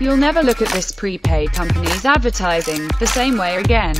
You'll never look at this prepaid company's advertising the same way again.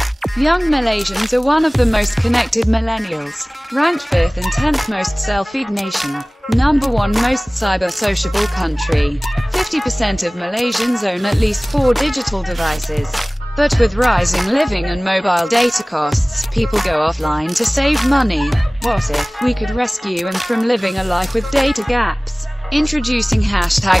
Young Malaysians are one of the most connected millennials, ranked 5th and 10th most selfied nation, number 1 most cyber-sociable country. 50% of Malaysians own at least 4 digital devices. But with rising living and mobile data costs, people go offline to save money. What if we could rescue them from living a life with data gaps? Introducing hashtag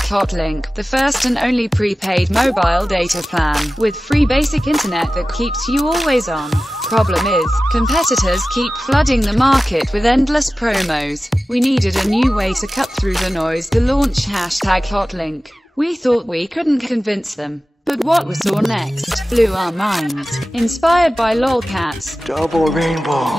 Hotlink, the first and only prepaid mobile data plan, with free basic internet that keeps you always on. Problem is, competitors keep flooding the market with endless promos. We needed a new way to cut through the noise the launch hashtag Hotlink. We thought we couldn't convince them. But what we saw next blew our minds. Inspired by lolcats, double rainbow,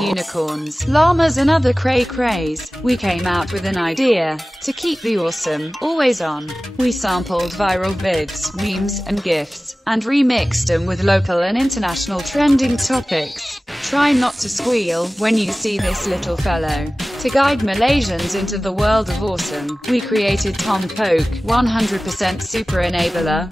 unicorns, llamas and other cray-crays, we came out with an idea. To keep the awesome always on, we sampled viral vids, memes, and gifs, and remixed them with local and international trending topics. Try not to squeal when you see this little fellow. To guide Malaysians into the world of awesome, we created Tom Poke, 100% super enabler,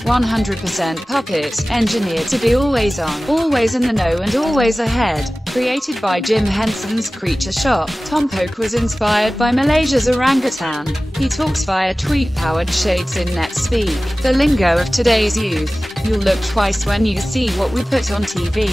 100% puppet, engineered to be always on, always in the know and always ahead. Created by Jim Henson's Creature Shop, Tom Poke was inspired by Malaysia's orangutan. He talks via tweet-powered shades in NetSpeak, the lingo of today's youth. You'll look twice when you see what we put on TV.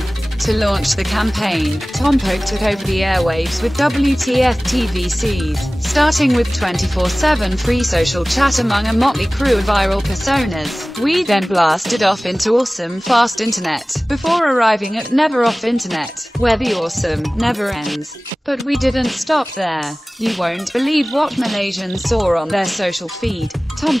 To launch the campaign, Tom Poke took over the airwaves with WTF TVCs, starting with 24-7 free social chat among a motley crew of viral personas. We then blasted off into awesome fast internet, before arriving at never off internet, where the awesome never ends. But we didn't stop there. You won't believe what Malaysians saw on their social feed. Tom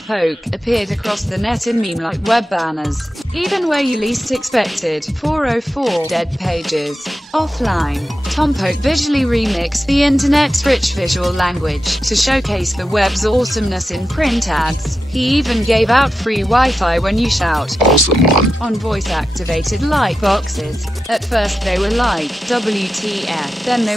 Poke appeared across the net in meme-like web banners, even where you least expected. 404 dead pages. Offline. Tom Poke visually remixed the internet's rich visual language to showcase the web's awesomeness in print ads. He even gave out free Wi-Fi when you shout awesome one on voice-activated light boxes. At first they were like WTF, then they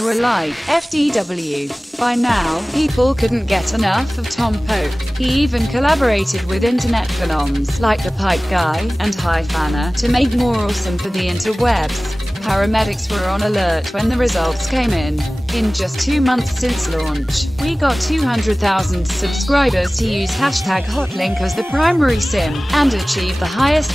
were like FTW. By now, people couldn't get enough of Tom Poke. He even collaborated with internet phenoms like the Pipe Guy and Hyphana to make more awesome for the interwebs. Paramedics were on alert when the results came in. In just two months since launch, we got 200,000 subscribers to use hashtag Hotlink as the primary SIM, and achieved the highest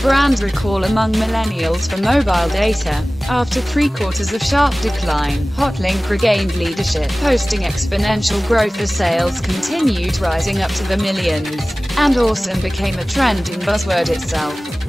brand recall among millennials for mobile data. After three quarters of sharp decline, Hotlink regained leadership, posting exponential growth as sales continued rising up to the millions, and awesome became a trending buzzword itself.